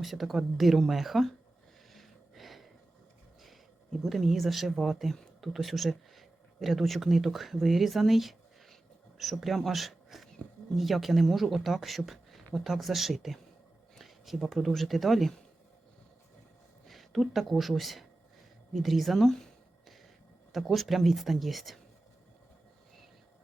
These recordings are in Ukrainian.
Ось така дирумеха. І будемо її зашивати. Тут ось уже рядочок ниток вирізаний, що прям аж ніяк я не можу отак, щоб отак зашити. Хіба продовжити далі? Тут також ось відрізано. Також прям відстань є.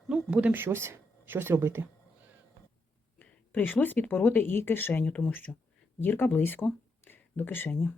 Ну, будемо щось, щось робити. Прийшлось підпороти і кишеню, тому що дірка близько до кишені.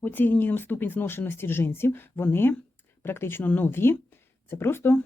Оцінюємо ступінь зношеності джинсів. Вони практично нові. Це просто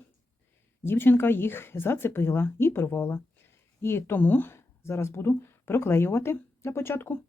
дівчинка їх зацепила і порвала. І тому зараз буду проклеювати для початку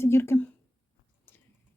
ці дірки.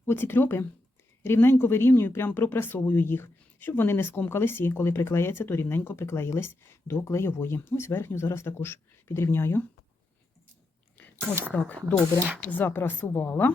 Оці трьопи рівненько вирівнюю, прям пропрасовую їх, щоб вони не скомкались і коли приклеяться, то рівненько приклеїлись до клейової. Ось верхню зараз також підрівняю. Ось так добре запрасувала.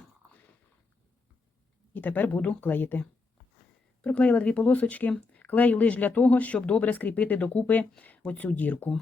І тепер буду клеїти. Приклеїла дві полосочки. Клею лише для того, щоб добре скріпити докупи оцю дірку.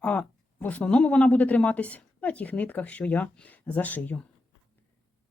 А в основному вона буде триматись на тих нитках, що я зашию.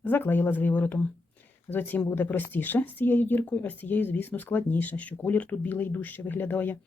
Заклеїла з виворотом. З оцім буде простіше з цією діркою, а з цією, звісно, складніше, що колір тут білий дужче виглядає.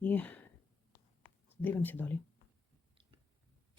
І дивимося далі.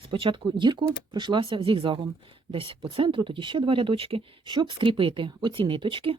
Спочатку дірку пройшлася зігзагом, десь по центру, тоді ще два рядочки, щоб скріпити оці ниточки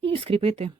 і скріпити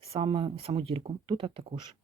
саме, саму дірку. Тут також.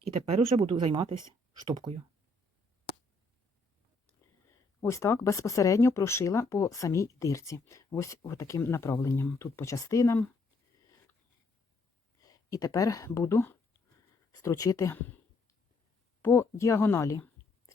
І тепер уже буду займатися штопкою. Ось так безпосередньо прошила по самій дирці. Ось таким направленням. Тут по частинам. І тепер буду строчити по діагоналі.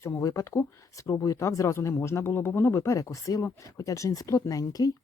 Цьому випадку спробую так, зразу не можна було, бо воно би перекосило. Хоча джинс плотненький.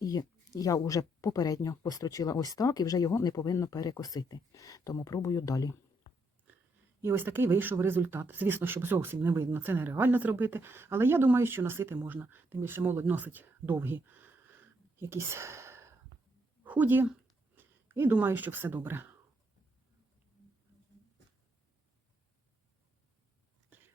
І я вже попередньо построчила ось так, і вже його не повинно перекосити. Тому пробую далі. І ось такий вийшов результат. Звісно, щоб зовсім не видно, це нереально зробити, але я думаю, що носити можна. Тим більше молодь носить довгі якісь худі. І думаю, що все добре.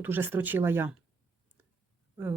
Тут уже строчила я е,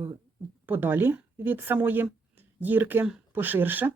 подалі від самої дірки, поширше.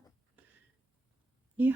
І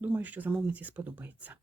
думаю, що замовниці сподобається.